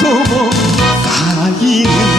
소모 가인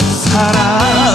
사랑.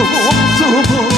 속속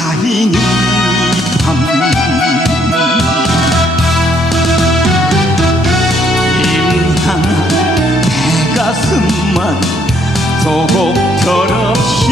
가인이 밤 임상한 내 가슴만 속속 철없이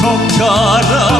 속철없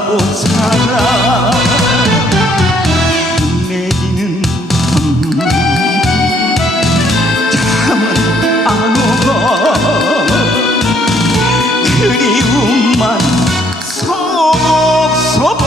바라본 사람. 내리는 밤 잠은 안 오고 그리움만 속속속